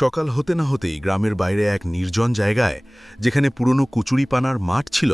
সকাল হতে না হতেই গ্রামের বাইরে এক নির্জন জায়গায়, যেখানে পুরনো কুচুরিপানার মাঠ ছিল,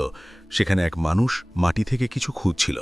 সেখানে এক মানুষ মাটি থেকে কিছু খুঁজছিল।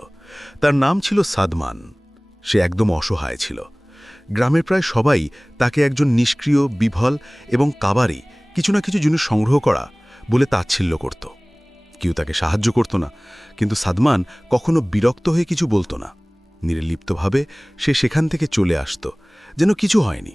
তার নাম ছিল সাদমান। সে একদম অসহায় ছিল। গ্রামের প্রায় সবাই তাকে একজন নিষ্ক্রিয়, বিভল এবং কাবারি, কিছু না কিছু জিনিস সংগ্রহ করা বলে তাচ্ছিল্য করত। কেউ তাকে সাহায্য করত না, কিন্তু সাদমান কখনো বিরক্ত হয়ে কিছু বলতো না। নির্লিপ্তভাবে সে সেখান থেকে চলে আসত, যেন কিছু হয়নি।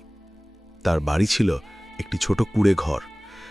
তার বাড়ি ছিল একটি ছোট কুড়ে ঘর।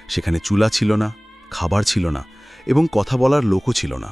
সেখানে চুলা ছিল না, খাবার ছিল না এবং কথা বলার লোকও ছিল না।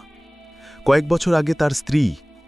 কয়েক বছর আগে তার স্ত্রী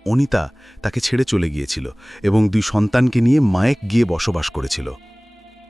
অনিতা তাকে ছেড়ে চলে গিয়েছিল এবং দুই সন্তানকে নিয়ে মায়েক গিয়ে বসবাস করেছিল।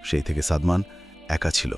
সেই থেকে সাদমান একা ছিল।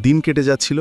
দিন কেটে যাচ্ছিল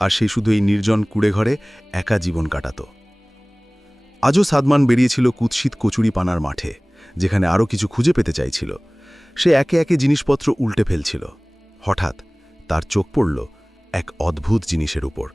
আর সে শুধু এই নির্জন কুড়ে ঘরে একা জীবন কাটাত। আজও সাদমান বেরিয়েছিল কুৎসিত কচুরি পানার মাঠে, যেখানে আরও কিছু খুঁজে পেতে চাইছিল। সে একে একে জিনিসপত্র উল্টে ফেলছিল। হঠাৎ তার চোখ পড়ল এক অদ্ভুত জিনিসের উপর,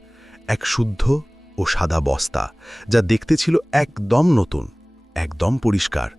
এক শুদ্ধ ও সাদা বস্তা, যা দেখতে ছিল একদম নতুন, একদম পরিষ্কার।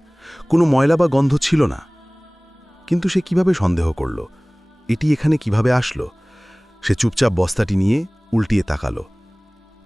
কোনো ময়লা বা গন্ধ ছিল না। কিন্তু সে কীভাবে সন্দেহ করল? এটি এখানে কীভাবে আসলো? সে চুপচাপ বস্তাটি নিয়ে উল্টিয়ে তাকালো।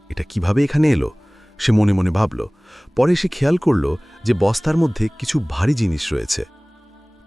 এটা কীভাবে এখানে এলো? সে মনে মনে ভাবল। পরে সে খেয়াল করল যে বস্তার মধ্যে কিছু ভারী জিনিস রয়েছে।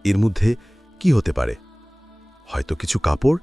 এর মধ্যে কি হতে পারে? হয়তো কিছু কাপড়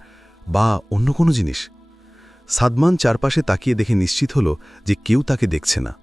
বা অন্য কোনো জিনিস? সাদমান চারপাশে তাকিয়ে দেখে নিশ্চিত হলো যে কেউ তাকে দেখছে না।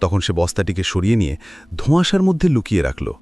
তখন সে বস্তাটিকে সরিয়ে নিয়ে ধোঁয়াশার মধ্যে লুকিয়ে রাখল।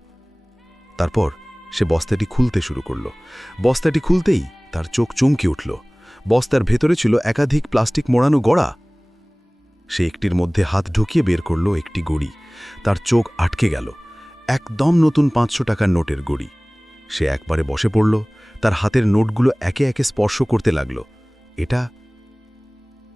তারপর সে বস্তাটি খুলতে শুরু করল। বস্তাটি খুলতেই তার চোখ চমকে উঠল। বস্তার ভেতরে ছিল একাধিক প্লাস্টিক মোড়ানো গড়া। সে একটির মধ্যে হাত ঢুকিয়ে বের করল একটি গড়ি। তার চোখ আটকে গেল। একদম নতুন পাঁচশো টাকার নোটের গড়ি। সে একবারে বসে পড়ল, তার হাতের নোটগুলো একে একে স্পর্শ করতে লাগল। এটা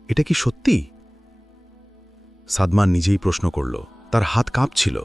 এটা কি সত্যি? সাদমান নিজেই প্রশ্ন করল। তার হাত কাঁপছিল,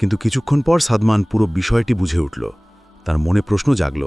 কিন্তু কিছুক্ষণ পর সাদমান পুরো বিষয়টি বুঝে উঠল। তার মনে প্রশ্ন জাগল,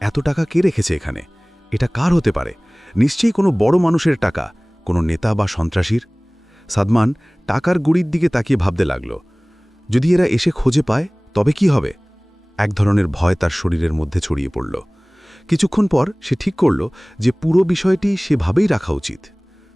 এত টাকা কে রেখেছে এখানে? এটা কার হতে পারে? নিশ্চয়ই কোনো বড় মানুষের টাকা, কোনো নেতা বা সন্ত্রাসীর? সাদমান টাকার গুড়ির দিকে তাকিয়ে ভাবতে লাগল, যদি এরা এসে খোঁজে পায়, তবে কি হবে? এক ধরনের ভয় তার শরীরের মধ্যে ছড়িয়ে পড়ল। কিছুক্ষণ পর সে ঠিক করল যে পুরো বিষয়টি সেভাবেই রাখা উচিত।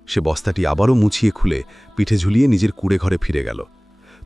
সে বস্তাটি আবারও মুছিয়ে খুলে পিঠে ঝুলিয়ে নিজের কুড়ে ঘরে ফিরে গেল।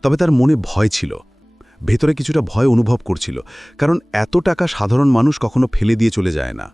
তবে তার মনে ভয় ছিল। ভেতরে কিছুটা ভয় অনুভব করছিল, কারণ এত টাকা সাধারণ মানুষ কখনো ফেলে দিয়ে চলে যায় না।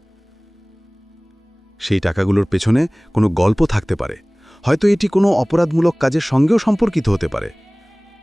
সেই টাকাগুলোর পেছনে কোনো গল্প থাকতে পারে। হয়তো এটি কোনো অপরাধমূলক কাজের সঙ্গেও সম্পর্কিত হতে পারে।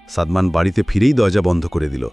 সাদমান বাড়িতে ফিরেই দরজা বন্ধ করে দিল।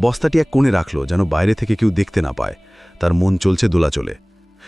বস্তাটি এক কোণে রাখল যেন বাইরে থেকে কেউ দেখতে না পায়। তার মন চলছে দোলাচলে।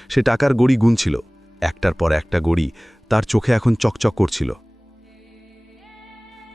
সে টাকার গড়ি গুনছিল। একটার পর একটা গড়ি তার চোখে এখন চকচক করছিল।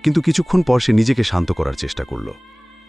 কিন্তু কিছুক্ষণ পর সে নিজেকে শান্ত করার চেষ্টা করল।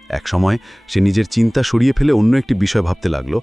এক সময় সে নিজের চিন্তা সরিয়ে ফেলে অন্য একটি বিষয় ভাবতে লাগল,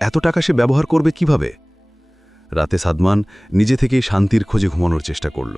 এত টাকা সে ব্যবহার করবে কীভাবে? রাতে সাদমান নিজে থেকেই শান্তির খোঁজে ঘুমানোর চেষ্টা করল,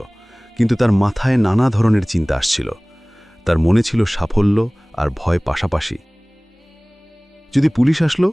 কিন্তু তার মাথায় নানা ধরনের চিন্তা আসছিল। তার মনে ছিল সাফল্য আর ভয় পাশাপাশি। যদি পুলিশ আসলো,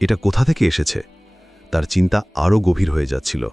এটা কোথা থেকে এসেছে? তার চিন্তা আরও গভীর হয়ে যাচ্ছিল।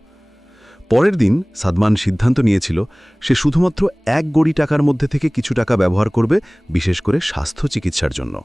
পরের দিন সাদমান সিদ্ধান্ত নিয়েছিল, সে শুধুমাত্র এক গড়ি টাকার মধ্যে থেকে কিছু টাকা ব্যবহার করবে, বিশেষ করে স্বাস্থ্য চিকিৎসার জন্য।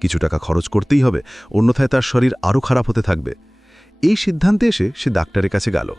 কিছু টাকা খরচ করতেই হবে, অন্যথায় তার শরীর আরও খারাপ হতে থাকবে। এই সিদ্ধান্তে এসে সে ডাক্তারের কাছে গেল।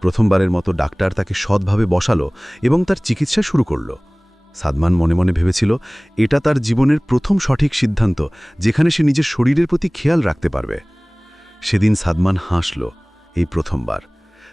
প্রথমবারের মতো ডাক্তার তাকে সৎভাবে বসালো এবং তার চিকিৎসা শুরু করল। সাদমান মনে মনে ভেবেছিল, এটা তার জীবনের প্রথম সঠিক সিদ্ধান্ত, যেখানে সে নিজের শরীরের প্রতি খেয়াল রাখতে পারবে। সেদিন সাদমান হাসল এই প্রথমবার।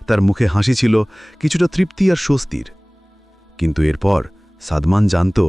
তার মুখে হাসি ছিল কিছুটা তৃপ্তি আর স্বস্তির। কিন্তু এরপর সাদমান জানত,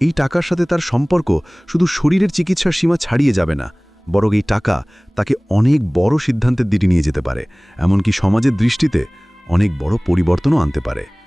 এই টাকার সাথে তার সম্পর্ক শুধু শরীরের চিকিৎসার সীমা ছাড়িয়ে যাবে না, বরং এই টাকা তাকে অনেক বড় সিদ্ধান্তের দিকে নিয়ে যেতে পারে, এমনকি সমাজের দৃষ্টিতে অনেক বড় পরিবর্তনও আনতে পারে।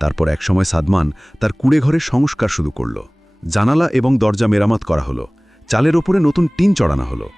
তারপর একসময় সাদমান তার কুড়ে ঘরের সংস্কার শুরু করল। জানালা এবং দরজা মেরামত করা হলো। চালের ওপরে নতুন টিন চড়ানো হলো।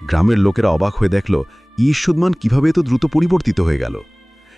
গ্রামের লোকেরা অবাক হয়ে দেখল ঈশুদ্মান কীভাবে এত দ্রুত পরিবর্তিত হয়ে গেল?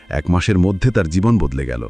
এক মাসের মধ্যে তার জীবন বদলে গেল।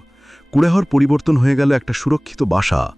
কুড়েহর পরিবর্তন হয়ে গেল একটা সুরক্ষিত বাসা।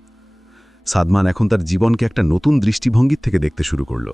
সাদমান এখন তার জীবনকে একটা নতুন দৃষ্টিভঙ্গির থেকে দেখতে শুরু করল।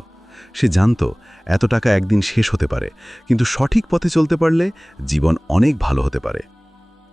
সে জানত, এত টাকা একদিন শেষ হতে পারে, কিন্তু সঠিক পথে চলতে পারলে জীবন অনেক ভালো হতে পারে।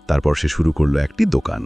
তারপর সে শুরু করল একটি দোকান।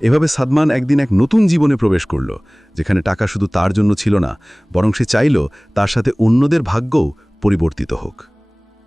এভাবে সাদমান একদিন এক নতুন জীবনে প্রবেশ করল, যেখানে টাকা শুধু তার জন্য ছিল না, বরং সে চাইল তার সাথে অন্যদের ভাগ্যও পরিবর্তিত হোক।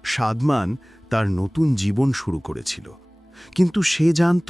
সাদমান তার নতুন জীবন শুরু করেছিল, কিন্তু সে জানত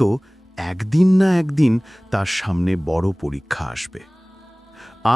একদিন না একদিন তার সামনে বড় পরীক্ষা আসবে।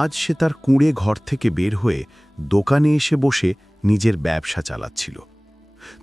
আজ সে তার কুঁড়ে ঘর থেকে বের হয়ে দোকানে এসে বসে নিজের ব্যবসা চালাচ্ছিল।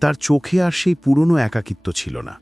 তার চোখে আর সেই পুরনো একাকিত্ব ছিল না।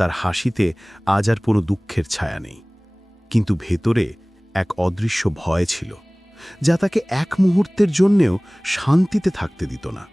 তার হাসিতে আজ আর কোনো দুঃখের ছায়া নেই। কিন্তু ভেতরে এক অদৃশ্য ভয় ছিল, যা তাকে এক মুহূর্তের জন্যেও শান্তিতে থাকতে দিত না।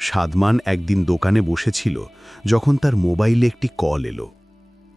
সাদমান একদিন দোকানে বসেছিল, যখন তার মোবাইলে একটি কল এলো।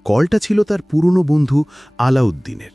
কলটা ছিল তার পুরনো বন্ধু আলাউদ্দিনের।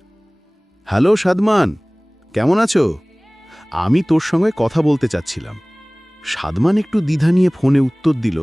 হ্যালো সাদমান, কেমন আছো? আমি তোর সঙ্গে কথা বলতে চাচ্ছিলাম। সাদমান একটু দ্বিধা নিয়ে ফোনে উত্তর দিল,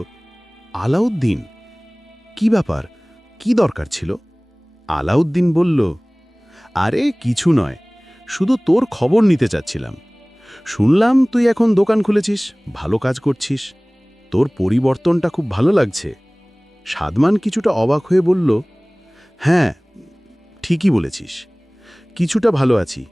আলাউদ্দিন, কি ব্যাপার? কি দরকার ছিল? আলাউদ্দিন বলল, আরে, কিছু নয়। শুধু তোর খবর নিতে চাচ্ছিলাম। শুনলাম তুই এখন দোকান খুলেছিস, ভালো কাজ করছিস। তোর পরিবর্তনটা খুব ভালো লাগছে। সাদমান কিছুটা অবাক হয়ে বলল হ্যাঁ ঠিকই বলেছিস। কিছুটা ভালো আছি।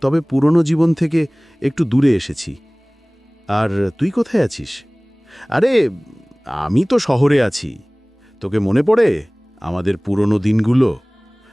তবে পুরনো জীবন থেকে একটু দূরে এসেছি। আর তুই কোথায় আছিস? আরে, আমি তো শহরে আছি। তোকে মনে পড়ে? আমাদের পুরনো দিনগুলো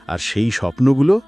আর সেই স্বপ্নগুলো?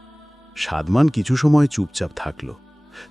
সাদমান কিছু সময় চুপচাপ থাকল।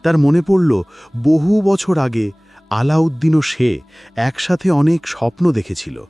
তার মনে পড়ল, বহু বছর আগে আলাউদ্দিন ও সে একসাথে অনেক স্বপ্ন দেখেছিল।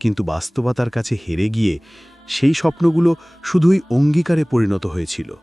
কিন্তু বাস্তবতার কাছে হেরে গিয়ে সেই স্বপ্নগুলো শুধুই অঙ্গীকারে পরিণত হয়েছিল।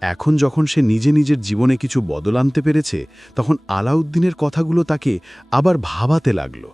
এখন যখন সে নিজে নিজের জীবনে কিছু বদল আনতে পেরেছে, তখন আলাউদ্দিনের কথাগুলো তাকে আবার ভাবাতে লাগল।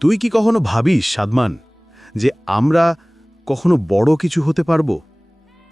তুই কি কখনো ভাবিস, সাদমান, যে আমরা কখনো বড় কিছু হতে পারব?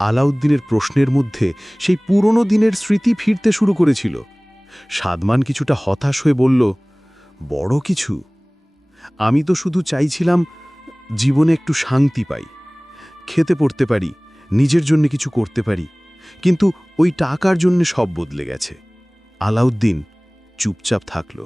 আলাউদ্দিনের প্রশ্নের মধ্যে সেই পুরনো দিনের স্মৃতি ফিরতে শুরু করেছিল। সাদমান কিছুটা হতাশ হয়ে বলল, বড় কিছু? আমি তো শুধু চাইছিলাম জীবনে একটু শান্তি পাই। খেতে পড়তে পারি, নিজের জন্য কিছু করতে পারি, কিন্তু ওই টাকার জন্য সব বদলে গেছে। আলাউদ্দিন চুপচাপ থাকল।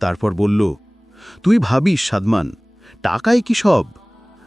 তারপর বলল, তুই ভাবিস সাদমান টাকাই কি সব?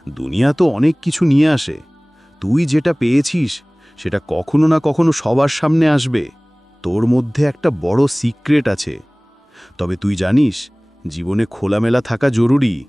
দুনিয়া তো অনেক কিছু নিয়ে আসে। তুই যেটা পেয়েছিস, সেটা কখনো না কখনো সবার সামনে আসবে। তোর মধ্যে একটা বড় সিক্রেট আছে। তবে তুই জানিস, জীবনে খোলামেলা থাকা জরুরি।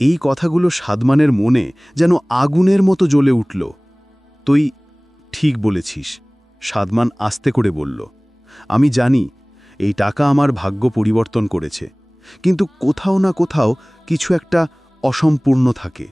এই কথাগুলো সাদমানের মনে যেন আগুনের মতো জ্বলে উঠল। তুই ঠিক বলেছিস, সাদমান আস্তে করে বলল, আমি জানি, এই টাকা আমার ভাগ্য পরিবর্তন করেছে। কিন্তু কোথাও না কোথাও কিছু একটা অসম্পূর্ণ থাকে।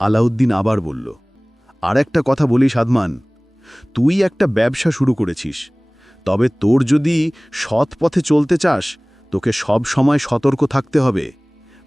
আলাউদ্দিন আবার বলল, আর একটা কথা বলি সাদমান তুই একটা ব্যবসা শুরু করেছিস, তবে তোর যদি সৎ পথে চলতে চাস, তোকে সব সময় সতর্ক থাকতে হবে।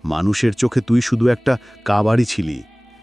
মানুষের চোখে তুই শুধু একটা কাবাড়ি ছিলি,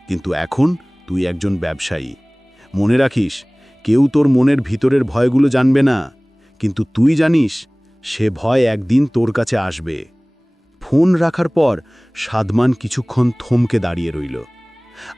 কিন্তু এখন তুই একজন ব্যবসায়ী। মনে রাখিস, কেউ তোর মনের ভিতরের ভয়গুলো জানবে না, কিন্তু তুই জানিস, সে ভয় একদিন তোর কাছে আসবে। ফোন রাখার পর সাদমান কিছুক্ষণ থমকে দাঁড়িয়ে রইল।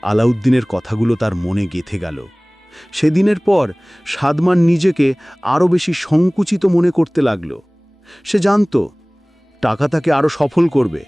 আলাউদ্দিনের কথাগুলো তার মনে গেথে গেল। সেদিনের পর সাদমান নিজেকে আরও বেশি সংকুচিত মনে করতে লাগল। সে জানত, টাকা তাকে আরও সফল করবে,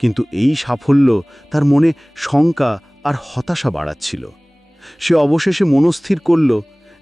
কিন্তু এই সাফল্য তার মনে শঙ্কা আর হতাশা বাড়াচ্ছিল। সে অবশেষে মনস্থির করল,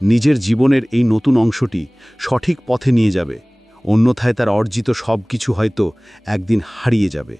নিজের জীবনের এই নতুন অংশটি সঠিক পথে নিয়ে যাবে, অন্যথায় তার অর্জিত সব কিছু হয়তো একদিন হারিয়ে যাবে।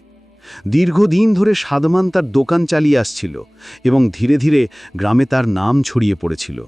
দীর্ঘদিন ধরে সাদমান তার দোকান চালিয়ে আসছিল এবং ধীরে ধীরে গ্রামে তার নাম ছড়িয়ে পড়েছিল।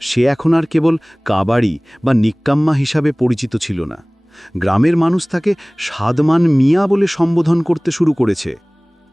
সে এখন আর কেবল কাবাড়ি বা নিক্কাম্মা হিসাবে পরিচিত ছিল না। গ্রামের মানুষ তাকে সাদমান মিয়া বলে সম্বোধন করতে শুরু করেছে।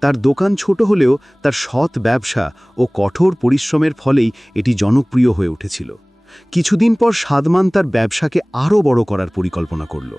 তার দোকান ছোট হলেও তার সৎ ব্যবসা ও কঠোর পরিশ্রমের ফলেই এটি জনপ্রিয় হয়ে উঠেছিল। কিছুদিন পর সাদমান তার ব্যবসাকে আরও বড় করার পরিকল্পনা করল।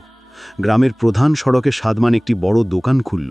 গ্রামের প্রধান সড়কে সাদমান একটি বড় দোকান খুলল।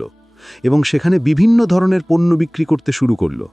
এবং সেখানে বিভিন্ন ধরনের পণ্য বিক্রি করতে শুরু করল।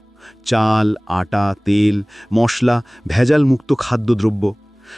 চাল, আটা, তেল, মশলা, ভেজাল মুক্ত খাদ্যদ্রব্য।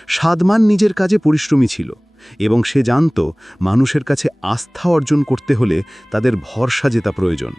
সাদমান নিজের কাজে পরিশ্রমী ছিল এবং সে জানত মানুষের কাছে আস্থা অর্জন করতে হলে তাদের ভরসা জেতা প্রয়োজন।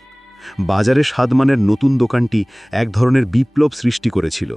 বাজারে সাদমানের নতুন দোকানটি এক ধরনের বিপ্লব সৃষ্টি করেছিল।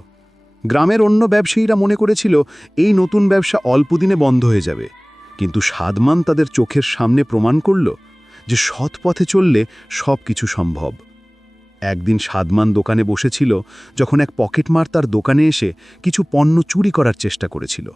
গ্রামের অন্য ব্যবসায়ীরা মনে করেছিল, এই নতুন ব্যবসা অল্পদিনে বন্ধ হয়ে যাবে। কিন্তু সাদমান তাদের চোখের সামনে প্রমাণ করল যে সৎ পথে চললে সব কিছু সম্ভব। একদিন সাদমান দোকানে বসেছিল, যখন এক পকেটমার তার দোকানে এসে কিছু পণ্য চুরি করার চেষ্টা করেছিল।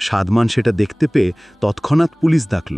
সাদমান সেটা দেখতে পেয়ে তৎক্ষণাৎ পুলিশ ডাকল।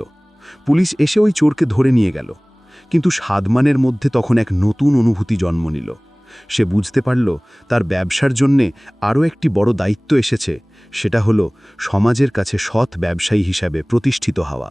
পুলিশ এসে ওই চোরকে ধরে নিয়ে গেল। কিন্তু সাদমানের মধ্যে তখন এক নতুন অনুভূতি জন্ম নিল। সে বুঝতে পারল, তার ব্যবসার জন্যে আরও একটি বড় দায়িত্ব এসেছে, সেটা হলো সমাজের কাছে সৎ ব্যবসায়ী হিসাবে প্রতিষ্ঠিত হওয়া।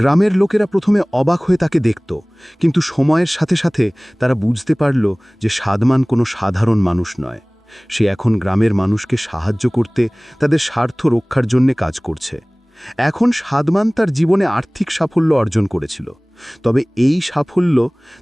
গ্রামের লোকেরা প্রথমে অবাক হয়ে তাকে দেখত, কিন্তু সময়ের সাথে সাথে তারা বুঝতে পারল যে সাদমান কোনো সাধারণ মানুষ নয়। সে এখন গ্রামের মানুষকে সাহায্য করতে তাদের স্বার্থ রক্ষার জন্যে কাজ করছে। এখন সাদমান তার জীবনে আর্থিক সাফল্য অর্জন করেছিল, তবে এই সাফল্য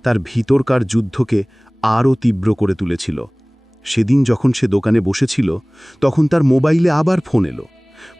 তার ভিতরকার যুদ্ধকে আরও তীব্র করে তুলেছিল। সেদিন যখন সে দোকানে বসেছিল, তখন তার মোবাইলে আবার ফোন এলো।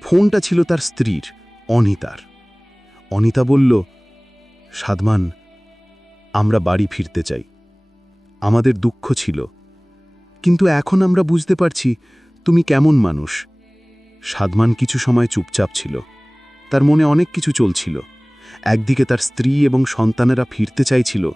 ফোনটা ছিল তার স্ত্রীর, অনিতার। অনিতা বলল সাদমান আমরা বাড়ি ফিরতে চাই। আমাদের দুঃখ ছিল। কিন্তু এখন আমরা বুঝতে পারছি তুমি কেমন মানুষ। সাদমান কিছু সময় চুপচাপ ছিল। তার মনে অনেক কিছু চলছিল। একদিকে তার স্ত্রী এবং সন্তানেরা ফিরতে চাইছিল।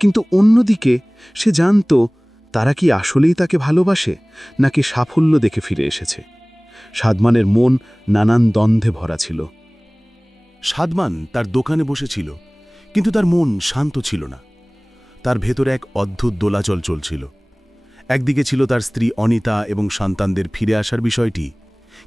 কিন্তু অন্যদিকে সে জানত, তারা কি আসলেই তাকে ভালোবাসে, নাকি সাফল্য দেখে ফিরে এসেছে। সাদমানের মন নানান দ্বন্দ্বে ভরা ছিল। সাদমান তার দোকানে বসেছিল, কিন্তু তার মন শান্ত ছিল না। তার ভেতরে এক অদ্ভুত দোলাচল চলছিল। একদিকে ছিল তার স্ত্রী অনিতা এবং সন্তানদের ফিরে আসার বিষয়টি,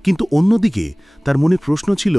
কিন্তু অন্যদিকে তার মনে প্রশ্ন ছিল,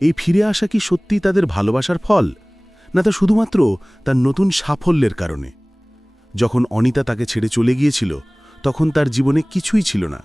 এই ফিরে আসা কি সত্যি তাদের ভালোবাসার ফল, না তা শুধুমাত্র তার নতুন সাফল্যের কারণে? যখন অনিতা তাকে ছেড়ে চলে গিয়েছিল, তখন তার জীবনে কিছুই ছিল না।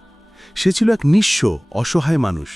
সে ছিল এক নিঃস্ব, অসহায় মানুষ,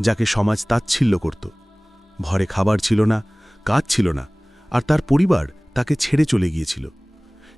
যাকে সমাজ তাচ্ছিল্য করত। ঘরে খাবার ছিল না, কাজ ছিল না, আর তার পরিবার তাকে ছেড়ে চলে গিয়েছিল।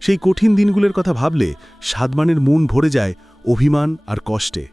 সেই কঠিন দিনগুলোর কথা ভাবলে সাদমানের মন ভরে যায় অভিমান আর কষ্টে।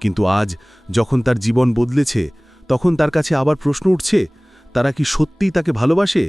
কিন্তু আজ যখন তার জীবন বদলেছে, তখন তার কাছে আবার প্রশ্ন উঠছে, তারা কি সত্যিই তাকে ভালোবাসে,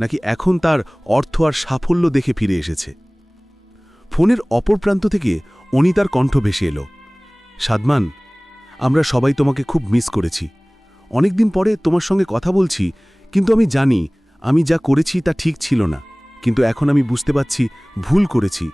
নাকি এখন তার অর্থ আর সাফল্য দেখে ফিরে এসেছে? ফোনের অপর প্রান্ত থেকে অনিতার কণ্ঠ ভেসে এলো। সাদমান আমরা সবাই তোমাকে খুব মিস করেছি। অনেকদিন পরে তোমার সঙ্গে কথা বলছি, কিন্তু আমি জানি, আমি যা করেছি তা ঠিক ছিল না। কিন্তু এখন আমি বুঝতে পারছি, ভুল করেছি।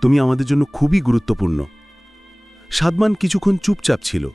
তুমি আমাদের জন্য খুবই গুরুত্বপূর্ণ। সাদমান কিছুক্ষণ চুপচাপ ছিল।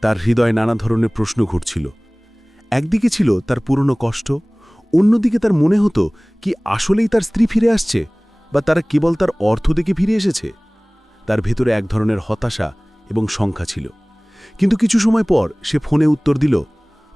তার হৃদয়ে নানা ধরনের প্রশ্ন ঘুরছিল। একদিকে ছিল তার পুরনো কষ্ট, অন্যদিকে তার মনে হতো, কি আসলেই তার স্ত্রী ফিরে আসছে, বা তারা কেবল তার অর্থ দেখে ফিরে এসেছে। তার ভেতরে এক ধরনের হতাশা এবং শঙ্কা ছিল। কিন্তু কিছু সময় পর সে ফোনে উত্তর দিল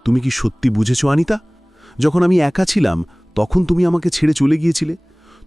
তুমি কি সত্যি বুঝেছ, আনিতা? যখন আমি একা ছিলাম, তখন তুমি আমাকে ছেড়ে চলে গিয়েছিলে।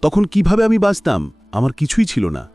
তখন কীভাবে আমি বাঁচতাম, আমার কিছুই ছিল না।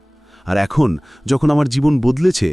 আর এখন, যখন আমার জীবন বদলেছে,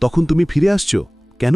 তখন তুমি ফিরে আসছো? কেন?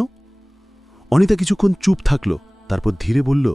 অনিতা কিছুক্ষণ চুপ থাকল, তারপর ধীরে বলল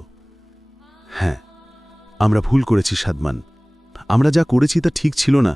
হ্যাঁ আমরা ভুল করেছি, সাদমান। আমরা যা করেছি তা ঠিক ছিল না,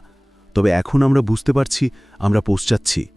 তবে এখন আমরা বুঝতে পারছি, আমরা পৌঁছাচ্ছি।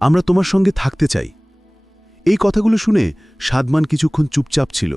আমরা তোমার সঙ্গে থাকতে চাই। এই কথাগুলো শুনে সাদমান কিছুক্ষণ চুপচাপ ছিল।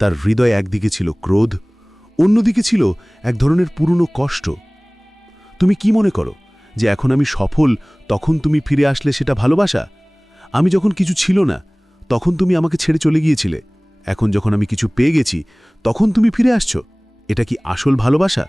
তার হৃদয় একদিকে ছিল ক্রোধ, অন্যদিকে ছিল এক ধরনের পুরনো কষ্ট। তুমি কি মনে করো যে এখন আমি সফল, তখন তুমি ফিরে আসলে সেটা ভালোবাসা? আমি যখন কিছু ছিল না, তখন তুমি আমাকে ছেড়ে চলে গিয়েছিলে। এখন যখন আমি কিছু পেয়ে গেছি, তখন তুমি ফিরে আসছো। এটা কি আসল ভালোবাসা?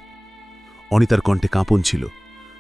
অনিতার কণ্ঠে কাঁপন ছিল।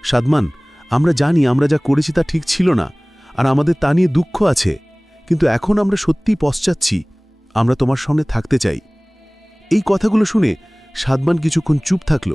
সাদমান, আমরা জানি আমরা যা করেছি তা ঠিক ছিল না, আর আমাদের তা নিয়ে দুঃখ আছে। কিন্তু এখন আমরা সত্যিই পশ্চাচ্ছি, আমরা তোমার সঙ্গে থাকতে চাই। এই কথাগুলো শুনে সাদমান কিছুক্ষণ চুপ থাকল।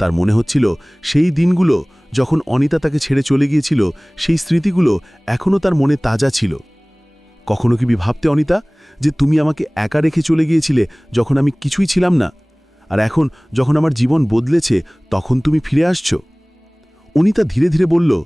তার মনে হচ্ছিল সেই দিনগুলো যখন অনিতা তাকে ছেড়ে চলে গিয়েছিল, সেই স্মৃতিগুলো এখনও তার মনে তাজা ছিল। কখনো কি ভাবতে অনিতা, যে তুমি আমাকে একা রেখে চলে গিয়েছিলে যখন আমি কিছুই ছিলাম না? আর এখন যখন আমার জীবন বদলেছে, তখন তুমি ফিরে আসছো? অনিতা ধীরে ধীরে বলল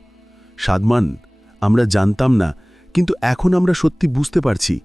সাদমান আমরা জানতাম না কিন্তু এখন আমরা সত্যি বুঝতে পারছি।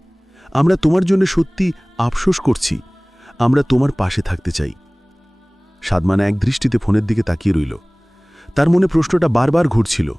আমরা তোমার জন্য সত্যি আফসোস করছি। আমরা তোমার পাশে থাকতে চাই। সাদমান এক দৃষ্টিতে ফোনের দিকে তাকিয়ে রইল। তার মনে প্রশ্নটা বারবার ঘুরছিল।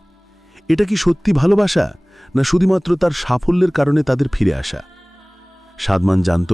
এটা কি সত্যি ভালোবাসা, না শুধুমাত্র তার সাফল্যের কারণে তাদের ফিরে আসা? সাদমান জানত,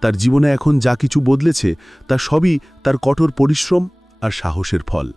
তার জীবনে এখন যা কিছু বদলেছে, তা সবই তার কঠোর পরিশ্রম আর সাহসের ফল।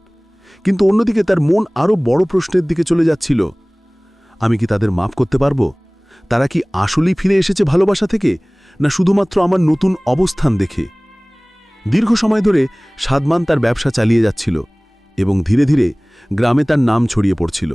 কিন্তু অন্যদিকে তার মন আরও বড় প্রশ্নের দিকে চলে যাচ্ছিল। আমি কি তাদের মাফ করতে পারব? তারা কি আসলেই ফিরে এসেছে ভালোবাসা থেকে, না শুধুমাত্র আমার নতুন অবস্থান দেখে? দীর্ঘ সময় ধরে সাদমান তার ব্যবসা চালিয়ে যাচ্ছিল এবং ধীরে ধীরে গ্রামে তার নাম ছড়িয়ে পড়ছিল।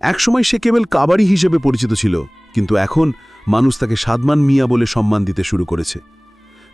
একসময় সে কেবল কাবাড়ি হিসেবে পরিচিত ছিল, কিন্তু এখন মানুষ তাকে সাদমান মিয়া বলে সম্মান দিতে শুরু করেছে।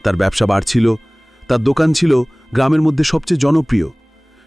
তার ব্যবসা বাড়ছিল, তার দোকান ছিল, গ্রামের মধ্যে সবচেয়ে জনপ্রিয়।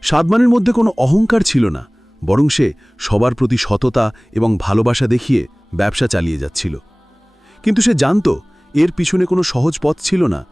সাদমানের মধ্যে কোনো অহংকার ছিল না বরং সে সবার প্রতি সততা এবং ভালোবাসা দেখিয়ে ব্যবসা চালিয়ে যাচ্ছিল। কিন্তু সে জানত এর পিছনে কোনো সহজ পথ ছিল না।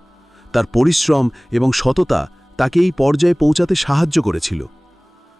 তার পরিশ্রম এবং সততা তাকে এই পর্যায়ে পৌঁছাতে সাহায্য করেছিল।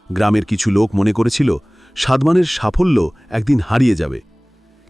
গ্রামের কিছু লোক মনে করেছিল সাদমানের সাফল্য একদিন হারিয়ে যাবে।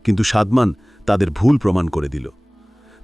কিন্তু সাদমান তাদের ভুল প্রমাণ করে দিল।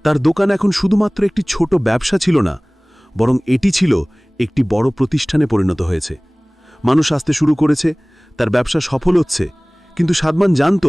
তার দোকান এখন শুধুমাত্র একটি ছোট ব্যবসা ছিল না, বরং এটি ছিল একটি বড় প্রতিষ্ঠানে পরিণত হয়েছে। মানুষ আসতে শুরু করেছে তার ব্যবসা সফল হচ্ছে। কিন্তু সাদমান জানত,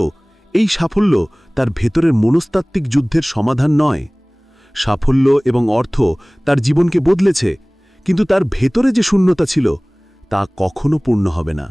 এই সাফল্য তার ভেতরের মনস্তাত্ত্বিক যুদ্ধের সমাধান নয়। সাফল্য এবং অর্থ তার জীবনকে বদলেছে, কিন্তু তার ভেতরে যে শূন্যতা ছিল, তা কখনো পূর্ণ হবে না।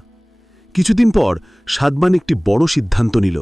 কিছুদিন পর সাদমান একটি বড় সিদ্ধান্ত নিল।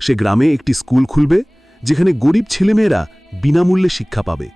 সে গ্রামে একটি স্কুল খুলবে, যেখানে গরিব ছেলেমেয়েরা বিনামূল্যে শিক্ষা পাবে।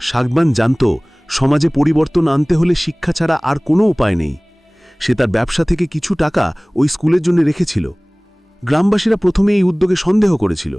সাগবান জানত, সমাজে পরিবর্তন আনতে হলে শিক্ষা ছাড়া আর কোনো উপায় নেই। সে তার ব্যবসা থেকে কিছু টাকা ওই স্কুলের জন্য রেখেছিল। গ্রামবাসীরা প্রথমে এই উদ্যোগে সন্দেহ করেছিল।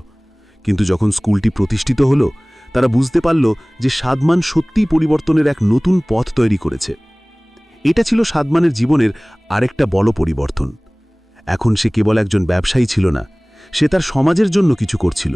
কিন্তু যখন স্কুলটি প্রতিষ্ঠিত হল, তারা বুঝতে পারল যে সাদমান সত্যিই পরিবর্তনের এক নতুন পথ তৈরি করেছে। এটা ছিল সাদমানের জীবনের আরেকটা বড় পরিবর্তন। এখন সে কেবল একজন ব্যবসায়ী ছিল না, সে তার সমাজের জন্য কিছু করছিল।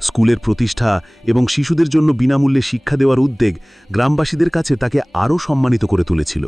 স্কুলের প্রতিষ্ঠা এবং শিশুদের জন্য বিনামূল্যে শিক্ষা দেওয়ার উদ্যোগ গ্রামবাসীদের কাছে তাকে আরও সম্মানিত করে তুলেছিল।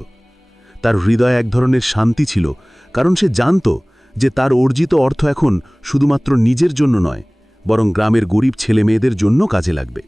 তার হৃদয়ে এক ধরনের শান্তি ছিল, কারণ সে জানত যে তার অর্জিত অর্থ এখন শুধুমাত্র নিজের জন্য নয়, বরং গ্রামের গরিব ছেলে মেয়েদের জন্য কাজে লাগবে।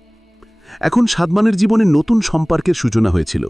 এখন সাদমানের জীবনে নতুন সম্পর্কের সূচনা হয়েছিল।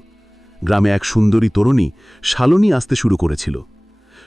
গ্রামে এক সুন্দরী তরুণী শালনী আসতে শুরু করেছিল।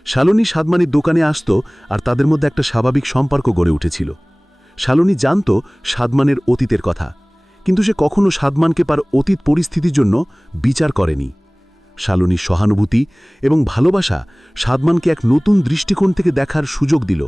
শালনী সাদমানির দোকানে আসত আর তাদের মধ্যে একটা স্বাভাবিক সম্পর্ক গড়ে উঠেছিল। শালনী জানত সাদমানের অতীতের কথা, কিন্তু সে কখনো সাদমানকে পার অতীত পরিস্থিতির জন্য বিচার করেনি। শালনীর সহানুভূতি এবং ভালোবাসা সাদমানকে এক নতুন দৃষ্টিকোণ থেকে দেখার সুযোগ দিল।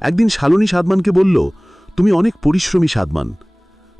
একদিন শালনী সাদমানকে বলল, তুমি অনেক পরিশ্রমী সাদমান।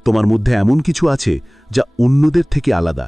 তোমার মধ্যে এমন কিছু আছে যা অন্যদের থেকে আলাদা।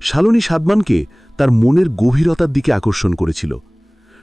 শালনী সাদমানকে তার মনের গভীরতার দিকে আকর্ষণ করেছিল।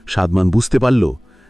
সাদমান বুঝতে পারল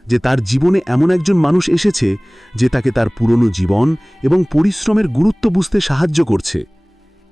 যে তার জীবনে এমন একজন মানুষ এসেছে যে তাকে তার পুরনো জীবন এবং পরিশ্রমের গুরুত্ব বুঝতে সাহায্য করছে।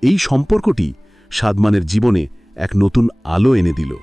এই সম্পর্কটি সাদমানের জীবনে এক নতুন আলো এনে দিল।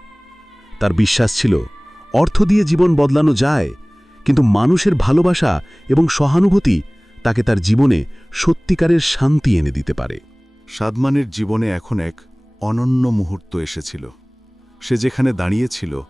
তার বিশ্বাস ছিল, অর্থ দিয়ে জীবন বদলানো যায়, কিন্তু মানুষের ভালোবাসা এবং সহানুভূতি তাকে তার জীবনে সত্যিকারের শান্তি এনে দিতে পারে। সাদমানের জীবনে এখন এক অনন্য মুহূর্ত এসেছিল। সে যেখানে দাঁড়িয়েছিল,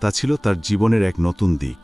তা ছিল তার জীবনের এক নতুন দিক।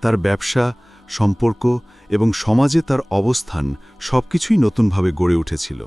তার ব্যবসা, সম্পর্ক এবং সমাজে তার অবস্থান সবকিছুই নতুনভাবে গড়ে উঠেছিল।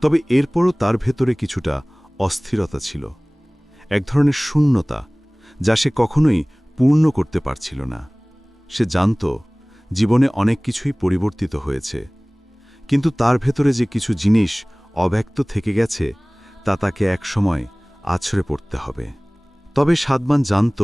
তবে এরপরও তার ভেতরে কিছুটা অস্থিরতা ছিল, এক ধরনের শূন্যতা যা সে কখনোই পূর্ণ করতে পারছিল না। সে জানত জীবনে অনেক কিছুই পরিবর্তিত হয়েছে, কিন্তু তার ভেতরে যে কিছু জিনিস অব্যক্ত থেকে গেছে, তা তাকে একসময় আছড়ে পড়তে হবে। তবে সাদমান জানত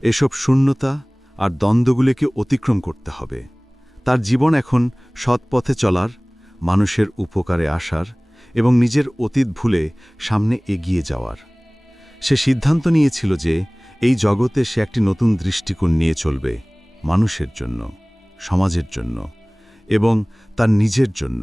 এসব শূন্যতা আর দ্বন্দ্বগুলিকে অতিক্রম করতে হবে। তার জীবন এখন সৎপথে চলার, মানুষের উপকারে আসার এবং নিজের অতীত ভুলে সামনে এগিয়ে যাওয়ার। সে সিদ্ধান্ত নিয়েছিল যে এই জগতে সে একটি নতুন দৃষ্টিকোণ নিয়ে চলবে, মানুষের জন্য, সমাজের জন্য এবং তার নিজের জন্য।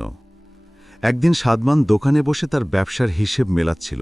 একদিন সাদমান দোকানে বসে তার ব্যবসার হিসেব মেলাচ্ছিল,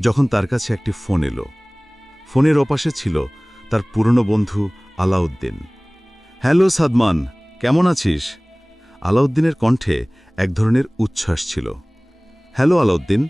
যখন তার কাছে একটি ফোন এলো। ফোনের ওপাশে ছিল তার পুরনো বন্ধু আলাউদ্দিন। হ্যালো সাদমান, কেমন আছিস? আলাউদ্দিনের কণ্ঠে এক ধরনের উচ্ছ্বাস ছিল। হ্যালো আলাউদ্দিন,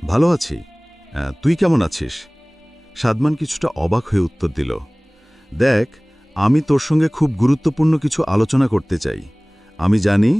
ভালো আছি। তুই কেমন আছিস? সাদমান কিছুটা অবাক হয়ে উত্তর দিল, দেখ, আমি তোর সঙ্গে খুব গুরুত্বপূর্ণ কিছু আলোচনা করতে চাই। আমি জানি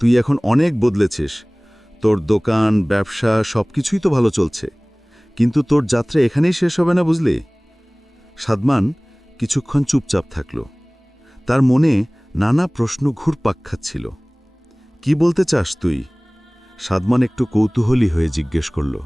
তুই এখন অনেক বদলেছিস। তোর দোকান, ব্যবসা সব কিছুই তো ভালো চলছে। কিন্তু তোর যাত্রা এখানেই শেষ হবে না বুঝলি? সাদমান কিছুক্ষণ চুপচাপ থাকল। তার মনে নানা প্রশ্ন ঘুরপাক খাচ্ছিল। কি বলতে চাস তুই? সাদমান একটু কৌতূহলী হয়ে জিজ্ঞেস করল।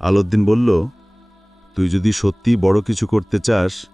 আলউদ্দিন বলল, তুই যদি সত্যি বড় কিছু করতে চাস,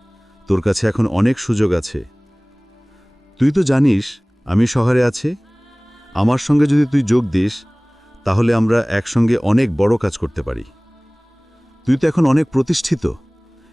তোর কাছে এখন অনেক সুযোগ আছে। তুই তো জানিস, আমি শহরে আছি। আমার সঙ্গে যদি তুই যোগ দিস, তাহলে আমরা একসঙ্গে অনেক বড় কাজ করতে পারি। তুই তো এখন অনেক প্রতিষ্ঠিত।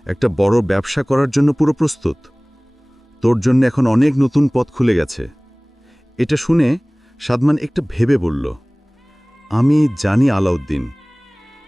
একটা বড় ব্যবসা করার জন্য পুরো প্রস্তুত। তোর জন্য এখন অনেক নতুন পথ খুলে গেছে। এটা শুনে সাদমান একটা ভেবে বলল আমি জানি আলাউদ্দিন,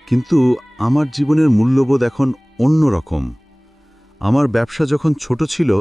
কিন্তু আমার জীবনের মূল্যবোধ এখন অন্য রকম। আমার ব্যবসা যখন ছোট ছিল,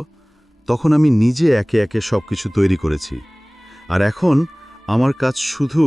তখন আমি নিজে একে একে সব কিছু তৈরি করেছি। আর এখন আমার কাজ শুধু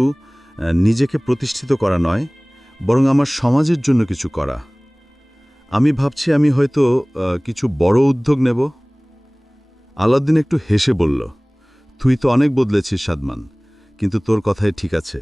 নিজেকে প্রতিষ্ঠিত করা নয়, বরং আমার সমাজের জন্য কিছু করা। আমি ভাবছি আমি হয়তো কিছু বড় উদ্যোগ নেব। আলাউদ্দিন একটু হেসে বলল, তুই তো অনেক বদলেছিস সাদমান, কিন্তু তোর কথাই ঠিক আছে।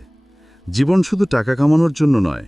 জীবন শুধু টাকা কামানোর জন্য নয়,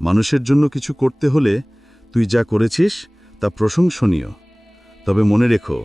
মানুষের জন্য কিছু করতে হলে তুই যা করেছিস তা প্রশংসনীয়। তবে মনে রেখো,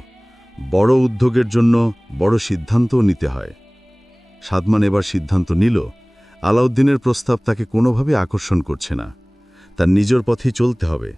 বড় উদ্যোগের জন্য বড় সিদ্ধান্তও নিতে হয়। সাদমান এবার সিদ্ধান্ত নিল, আলাউদ্দিনের প্রস্তাব তাকে কোনোভাবে আকর্ষণ করছে না। তার নিজের পথেই চলতে হবে।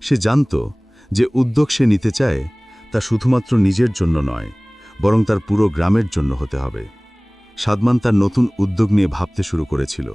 সে জানত যে উদ্যোগ সে নিতে চায় তা শুধুমাত্র নিজের জন্য নয়, বরং তার পুরো গ্রামের জন্য হতে হবে। সাদমান তার নতুন উদ্যোগ নিয়ে ভাবতে শুরু করেছিল।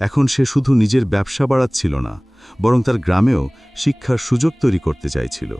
এখন সে শুধু নিজের ব্যবসা বাড়াচ্ছিল না, বরং তার গ্রামেও শিক্ষার সুযোগ তৈরি করতে চাইছিল।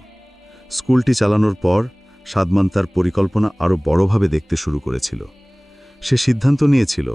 স্কুলটি চালানোর পর সাদমান তার পরিকল্পনা আরও বড়ভাবে দেখতে শুরু করেছিল। সে সিদ্ধান্ত নিয়েছিল,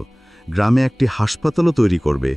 গ্রামে একটি হাসপাতালও তৈরি করবে,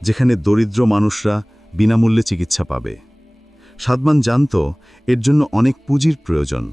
যেখানে দরিদ্র মানুষরা বিনামূল্যে চিকিৎসা পাবে। সাদমান জানত এর জন্য অনেক পুঁজির প্রয়োজন,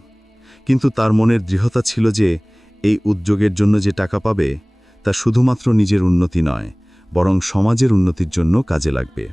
কিন্তু তার মনের দৃঢ়তা ছিল যে এই উদ্যোগের জন্য যে টাকা পাবে, তা শুধুমাত্র নিজের উন্নতি নয়, বরং সমাজের উন্নতির জন্য কাজে লাগবে।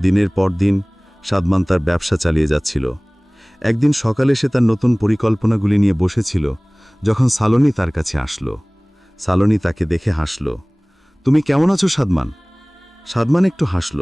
দিনের পর দিন সাদমান তার ব্যবসা চালিয়ে যাচ্ছিল। একদিন সকালে সে তার নতুন পরিকল্পনাগুলি নিয়ে বসেছিল, যখন সালনি তার কাছে আসলো। সালনি তাকে দেখে হাসল। তুমি কেমন আছো সাদমান? সাদমান একটু হাসল।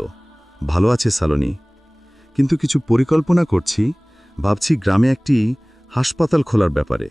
ভালো আছে সালনি। কিন্তু কিছু পরিকল্পনা করছি। ভাবছি গ্রামে একটি হাসপাতাল খোলার ব্যাপারে।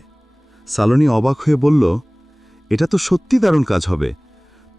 সালনি অবাক হয়ে বলল, এটা তো সত্যি দারুণ কাজ হবে।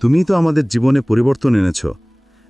তুমিই তো আমাদের জীবনে পরিবর্তন এনেছ।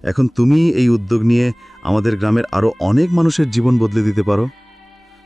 এখন তুমি এই উদ্যোগ নিয়ে আমাদের গ্রামের আরও অনেক মানুষের জীবন বদলে দিতে পারো।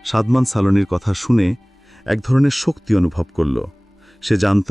সাদমান সালনির কথা শুনে এক ধরনের শক্তি অনুভব করল। সে জানত,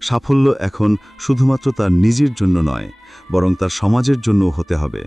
সাফল্য এখন শুধুমাত্র তার নিজের জন্য নয়, বরং তার সমাজের জন্যও হতে হবে।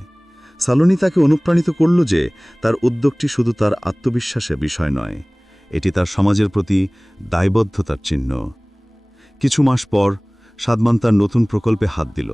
সালনি তাকে অনুপ্রাণিত করল যে তার উদ্যোগটি শুধু তার আত্মবিশ্বাসের বিষয় নয়। এটি তার সমাজের প্রতি দায়বদ্ধতার চিহ্ন। কিছু মাস পর সাদমান তার নতুন প্রকল্পে হাত দিল।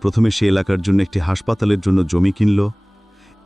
প্রথমে সে এলাকার জন্য একটি হাসপাতালের জন্য জমি কিনল।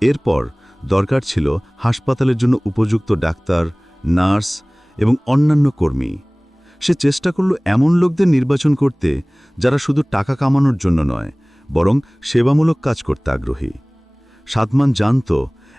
এরপর দরকার ছিল হাসপাতালের জন্য উপযুক্ত ডাক্তার, নার্স এবং অন্যান্য কর্মী। সে চেষ্টা করল এমন লোকদের নির্বাচন করতে যারা শুধু টাকা কামানোর জন্য নয়, বরং সেবামূলক কাজ করতে আগ্রহী। সাদমান জানত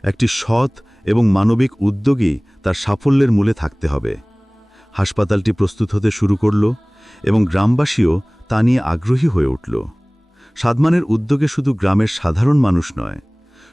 একটি সৎ এবং মানবিক উদ্যোগই তার সাফল্যের মূলে থাকতে হবে। হাসপাতালটি প্রস্তুত হতে শুরু করল এবং গ্রামবাসীও তা নিয়ে আগ্রহী হয়ে উঠল। সাদমানের উদ্যোগে শুধু গ্রামের সাধারণ মানুষ নয়,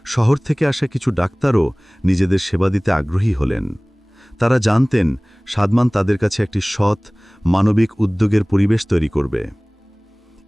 শহর থেকে আসা কিছু ডাক্তারও নিজেদের সেবা দিতে আগ্রহী হলেন। তারা জানতেন সাদমান তাদের কাছে একটি সৎ, মানবিক উদ্যোগের পরিবেশ তৈরি করবে।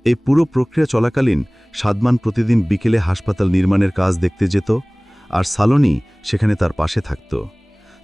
এই পুরো প্রক্রিয়া চলাকালীন সাদমান প্রতিদিন বিকেলে হাসপাতাল নির্মাণের কাজ দেখতে যেত আর সালনি সেখানে তার পাশে থাকত।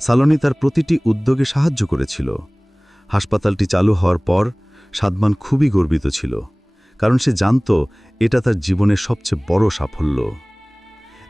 সালনি তার প্রতিটি উদ্যোগে সাহায্য করেছিল। হাসপাতালটি চালু হওয়ার পর সাদমান খুবই গর্বিত ছিল, কারণ সে জানত এটা তার জীবনের সবচেয়ে বড় সাফল্য।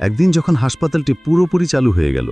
একদিন যখন হাসপাতালটি পুরোপুরি চালু হয়ে গেল,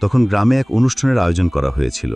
তখন গ্রামে এক অনুষ্ঠানের আয়োজন করা হয়েছিল।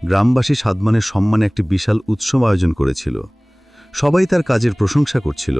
গ্রামবাসী সাদমানের সম্মানে একটি বিশাল উৎসব আয়োজন করেছিল। সবাই তার কাজের প্রশংসা করছিল,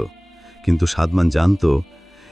কিন্তু সাদমান জানত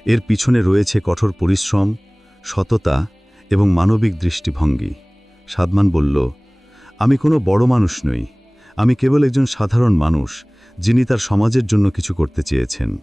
এর পিছনে রয়েছে কঠোর পরিশ্রম, সততা এবং মানবিক দৃষ্টিভঙ্গি। সাদমান বলল, আমি কোনো বড় মানুষ নই। আমি কেবল একজন সাধারণ মানুষ, যিনি তার সমাজের জন্য কিছু করতে চেয়েছেন।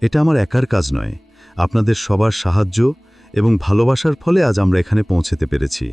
এটা আমার একার কাজ নয়। আপনাদের সবার সাহায্য এবং ভালোবাসার ফলে আজ আমরা এখানে পৌঁছেতে পেরেছি।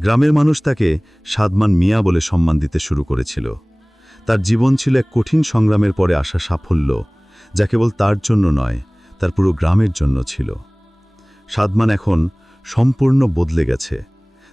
গ্রামের মানুষ তাকে সাদমান মিয়া বলে সম্মান দিতে শুরু করেছিল। তার জীবন ছিল এক কঠিন সংগ্রামের পরে আসা সাফল্য, যা কেবল তার জন্য নয় তার পুরো গ্রামের জন্য ছিল। সাদমান এখন সম্পূর্ণ বদলে গেছে।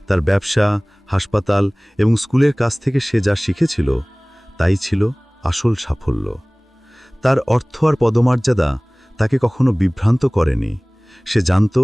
তার ব্যবসা, হাসপাতাল এবং স্কুলের কাছ থেকে সে যা শিখেছিল, তাই ছিল আসল সাফল্য। তার অর্থ আর পদমর্যাদা তাকে কখনো বিভ্রান্ত করেনি। সে জানত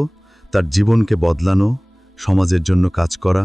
তার জীবনকে বদলানো, সমাজের জন্য কাজ করা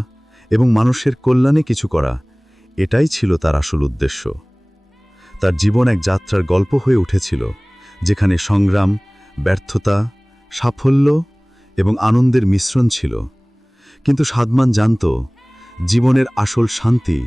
এবং মানুষের কল্যাণে কিছু করা, এটাই ছিল তার আসল উদ্দেশ্য। তার জীবন এক যাত্রার গল্প হয়ে উঠেছিল, যেখানে সংগ্রাম ব্যর্থতা, সাফল্য এবং আনন্দের মিশ্রণ ছিল। কিন্তু সাদমান জানত, জীবনের আসল শান্তি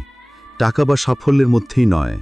টাকা বা সাফল্যের মধ্যেই নয়,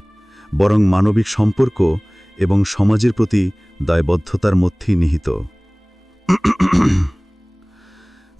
বরং মানবিক সম্পর্ক এবং সমাজের প্রতি দায়বদ্ধতার মধ্যেই নিহিত।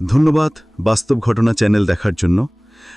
ধন্যবাদ বাস্তব ঘটনা চ্যানেল দেখার জন্য।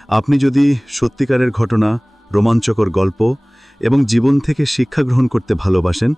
আপনি যদি সত্যিকারের ঘটনা, রোমাঞ্চকর গল্প এবং জীবন থেকে শিক্ষা গ্রহণ করতে ভালোবাসেন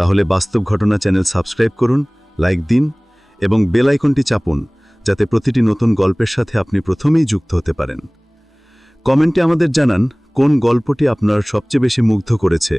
তাহলে বাস্তব ঘটনা চ্যানেল সাবস্ক্রাইব করুন, লাইক দিন এবং বেল আইকনটি চাপুন যাতে প্রতিটি নতুন গল্পের সাথে আপনি প্রথমেই যুক্ত হতে পারেন। কমেন্টে আমাদের জানান, কোন গল্পটি আপনার সবচেয়ে বেশি মুগ্ধ করেছে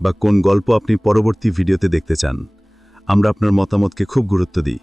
বা কোন গল্প আপনি পরবর্তী ভিডিওতে দেখতে চান। আমরা আপনার মতামতকে খুব গুরুত্ব দিই।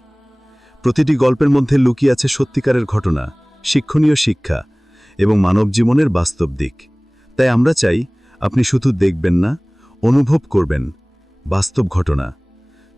প্রতিটি গল্পের মধ্যে লুকিয়ে আছে সত্যিকারের ঘটনা, শিক্ষণীয় শিক্ষা এবং মানব জীবনের বাস্তব দিক। তাই আমরা চাই, আপনি শুধু দেখবেন না, অনুভব করবেন বাস্তব ঘটনা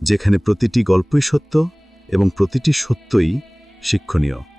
যেখানে প্রতিটি গল্পই সত্য এবং প্রতিটি সত্যই শিক্ষণীয়।